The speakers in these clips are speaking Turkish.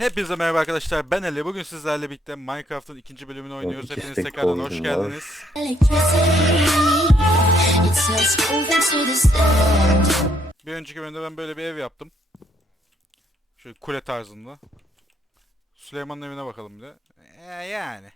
Hepinize merhaba arkadaşlar. Ben Ali. Bugün sizlerle birlikte Minecraft'ın ikinci bölümünü oynuyoruz. Hepiniz tek tekrardan hoş geldiniz. Bir önceki bölümde ben böyle bir ev yaptım. Şöyle kule tarzında. Süleyman'ın evine bakalım bir de. Ee, yani.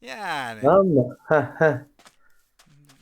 Yani. Tamam mı?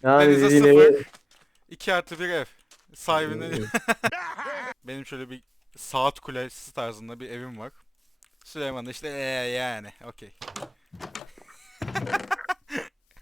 Yani Denize sıfır. evi... 2 artı bir ev. Sahibinin... Benim şöyle bir saat kulesi tarzında bir evim var. Süleyman da işte ee, yani. Okey.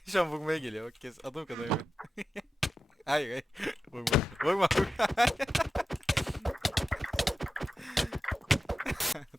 Şu an vurmaya geliyor. Bak kes adım kadar emin. hayır hayır. Vurma. Vurma.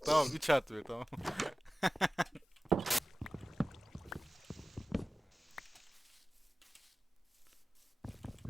tamam 3 artı 1 tamam.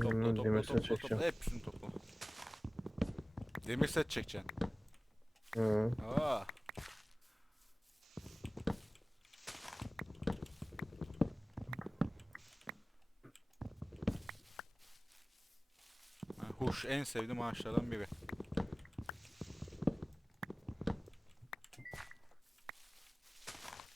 Topla topla topla topla. Hepsini topla. Demir set çekeceksin. Hı. Ha, Huş en sevdiğim ağaçlardan biri.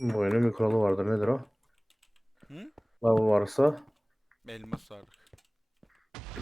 Bu oyunun bir kuralı vardır. Nedir o? Hı? Lav varsa Elmas sardık.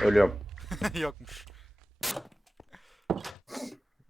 ölüyorum. Yokmuş.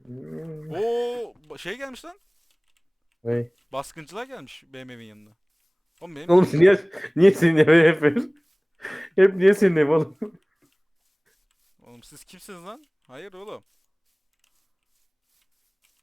Hmm. Oo ba- şey gelmiş lan. Hey. Baskıncılar gelmiş evin yanına. Oğlum benim Oğlum niye, niye senin eve hep Hep niye senin ev oğlum? Oğlum siz kimsiniz lan? Hayır oğlum.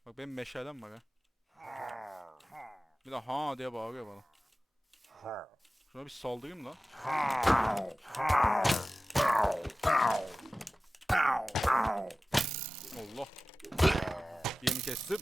Bak benim meşalem var ha. Bir de ha diye bağırıyor bana. Şuna bir saldırayım lan. Allah. Yemi kestim.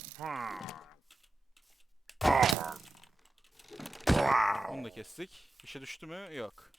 Onu da kestik. Bir şey düştü mü? Yok.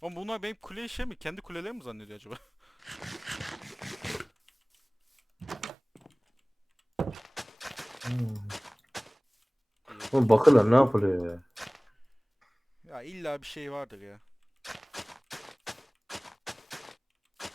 Oğlum bunlar benim kule şey mi? Kendi kuleleri mi zannediyor acaba? Oğlum bakırlar ne yapılıyor ya? Ya illa bir şey vardır ya.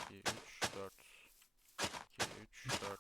2 3 4 2 3 4 3 4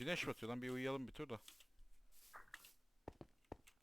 Güneş batıyor lan bir uyuyalım bir tur da.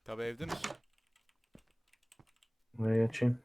Tabi evde misin? Nereye geçeyim?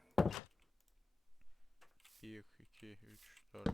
1 2 3 4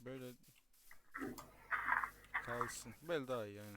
Böyle kalsın. Böyle daha iyi yani.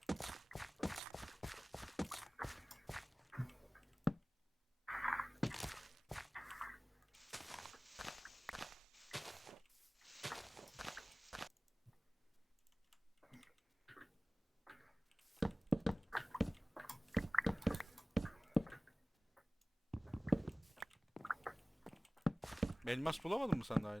Elmas bulamadın mı sen de hala?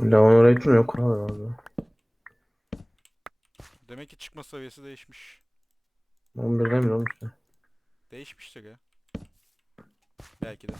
Lavın oraya durmuyor. Kural var abi. Demek ki çıkma seviyesi değişmiş. 11'den mi olmuş ya? Değişmiştir ya. Belki de.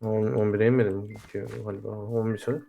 10, 11'e inmedim diyor galiba. 11 söyle.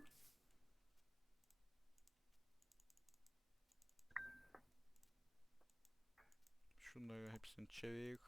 Şunları hepsini çevir.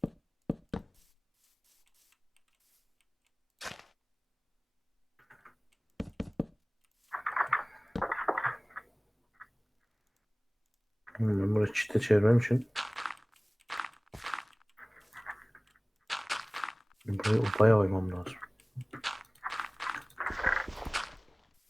Hmm, ben burayı çite çevirmem için. Burayı bayağı oymam lazım.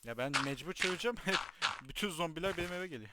Ya ben mecbur çevireceğim. Bütün zombiler benim eve geliyor.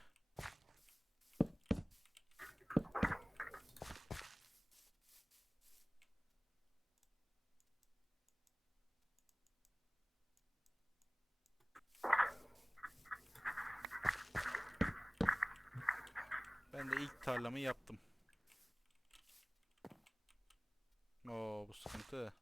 İlk tarlamı yaptım. Oo bu sıkıntı.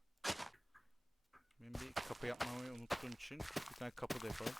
Ben bir kapı yapmayı unuttuğum için bir tane kapı da yapalım.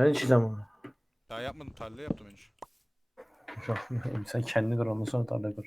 Sen hiç ama. Daha yapmadım tarla yaptım henüz. Sen kendi kur ondan sonra tarla kur.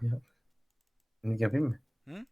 Ya. İpnelik yapayım mı? Hı?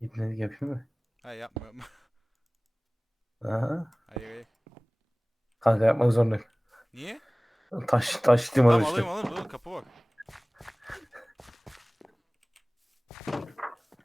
İpnelik yapayım mı? Hayır yapmıyorum. Aha. hayır hayır. Kanka yapmak zorundayım. Niye? Taş taş limanı Tamam işte. alayım alayım dur kapı bak.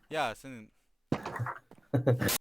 Ya senin.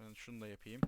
ben şunu da yapayım.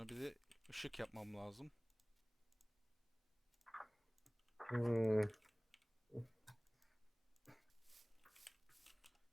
Şuna bir de ışık yapmam lazım. Hmm.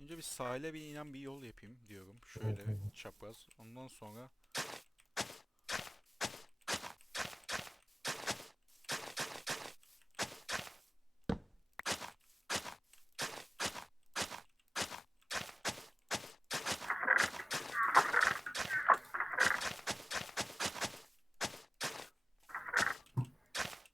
Önce bir sahile bir inen bir yol yapayım diyorum. Şöyle çapraz. Ondan sonra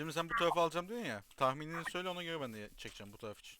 Şimdi sen bu tarafa alacağım diyorsun ya. Tahminini söyle ona göre ben de çekeceğim bu taraf için.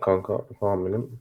Kanka tahminim.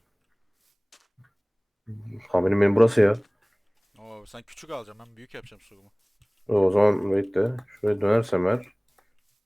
Tahminim benim burası ya. Oo, sen küçük alacaksın ben büyük yapacağım sorumu. O zaman bekle. Şuraya dönersem eğer.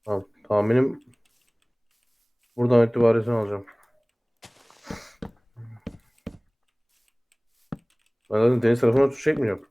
Tamam. Tahminim buradan itibareten alacağım. Ben zaten deniz tarafına çekmeyeceğim.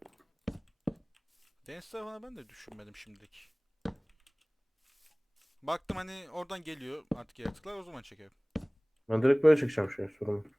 Deniz tarafına ben de düşünmedim şimdilik. Baktım hani oradan geliyor artık yaratıklar o zaman çekerim. Ben direkt böyle çekeceğim şey sorun.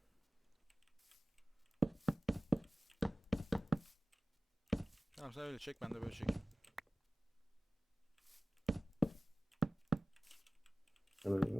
Tamam sen öyle çek ben de böyle çekeyim.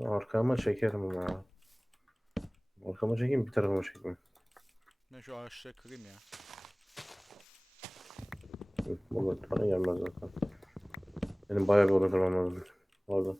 Arkama çekerim ama. Arkama çekeyim bir tarafıma çekmeyeyim. Ben şu ağaçları kırayım ya. Hı, Burada bana gelmez zaten. Benim bayağı bir orada durmam lazım. Orada.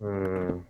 Hmm.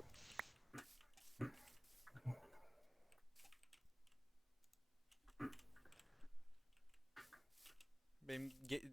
Benim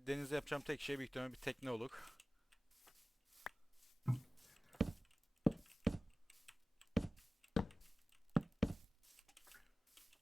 denizde yapacağım tek şey büyük bir tekne olur.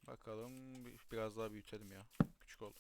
Bakalım bir- biraz daha büyütelim ya. Küçük oldu.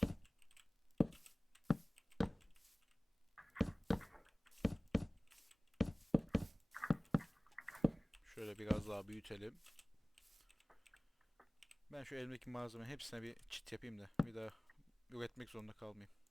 Şöyle biraz daha büyütelim. Ben şu elimdeki malzeme hepsine bir çit yapayım da bir daha üretmek zorunda kalmayayım.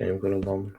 Şeyim kırıldı ama.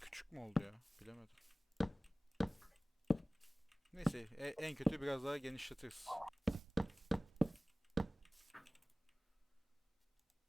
Küçük mü oldu ya? Bilemedim. Neyse e- en kötü biraz daha genişletiriz.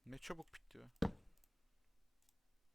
Ne çabuk bitti ya.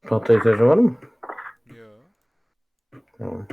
Tahta ihtiyacın var mı? Yo. Tamam.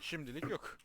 Şimdilik yok.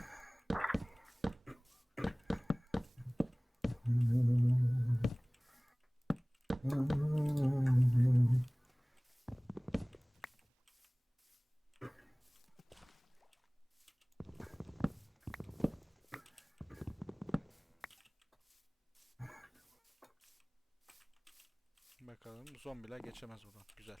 Bakalım zombiler geçemez buradan. Güzel.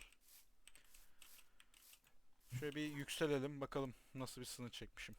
Şöyle bir yükselelim bakalım nasıl bir sınır çekmişim.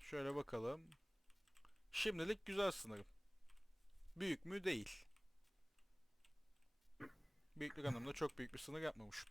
Şöyle bakalım. Şimdilik güzel sınırım. Büyük mü? Değil. Büyüklük anlamında çok büyük bir sınır yapmamışım.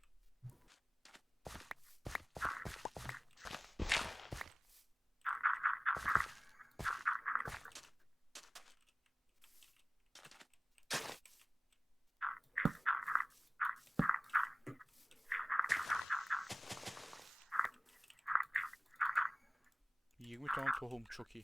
Tohum çok iyi.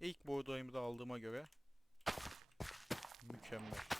İlk buğdayımı da aldığıma göre mükemmel.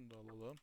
Şunu da alalım.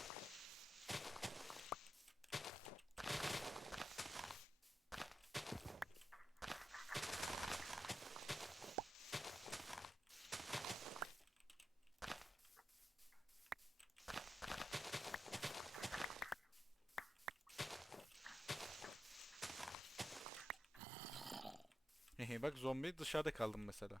Hehe bak zombi dışarıda kaldım mesela.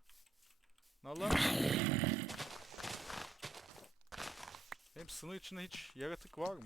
Ne Allah? Benim sınır içinde hiç yaratık var mı?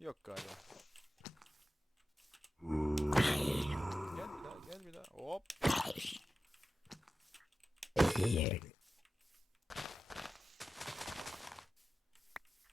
Yok galiba. Gel bir daha, gel bir daha. Hop.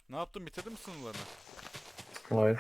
Ne yaptın? Bitirdin mi sınırlarını? Hayır.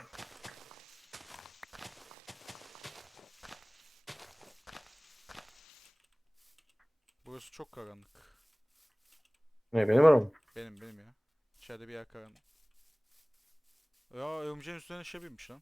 Burası çok karanlık. Ne benim aram? Benim benim ya. İçeride bir yer karanlık. Ya örümceğin üstüne şey binmiş lan.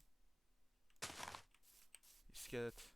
İskelet.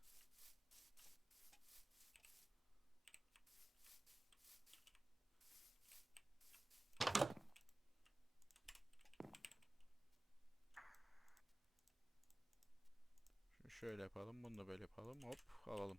Şöyle yapalım, bunu da böyle yapalım. Hop, alalım.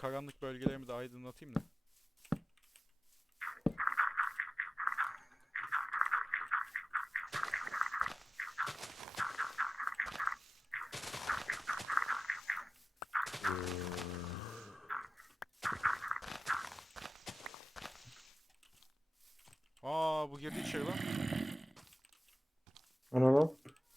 Karanlık bölgelerimi de aydınlatayım da.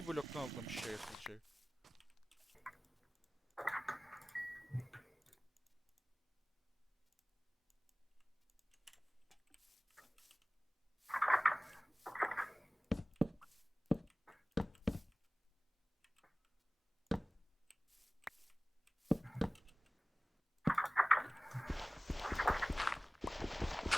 bir bloktan atlamış şey şey.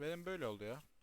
Benim böyle oldu ya.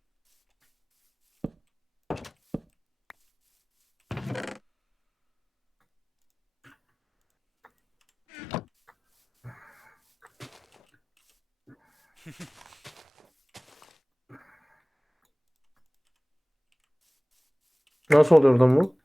Nasıl oluyor oradan bu?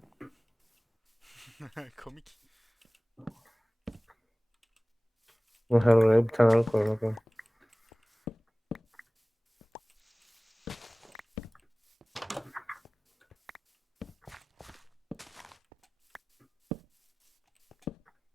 Komik. Bu her oraya bir tane koy bakalım.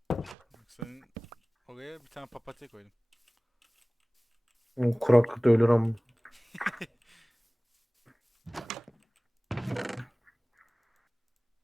Bak Senin oraya bir tane papatya koydum. Kuraklıkta ölür ama.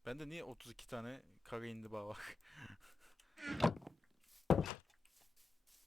Bende niye 32 tane kare indi bağ var?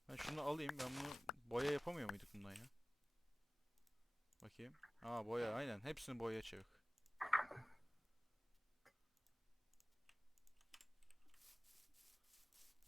Ben şunu alayım. Ben bunu boya yapamıyor muyduk bundan ya? Bakayım. Aa boya aynen. Hepsini boyaya çevir.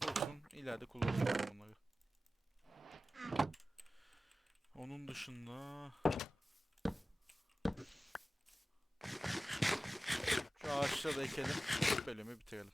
Olsun. ileride kullanırım ben bunları. Onun dışında şu ağaçları da ekelim. Bölümü bitirelim.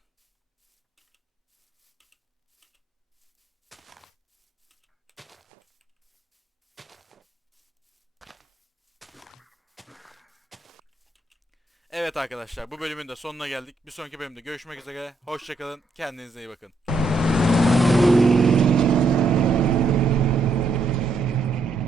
Evet arkadaşlar bu bölümün de sonuna geldik. Bir sonraki bölümde görüşmek üzere. Hoşçakalın. Kendinize iyi bakın.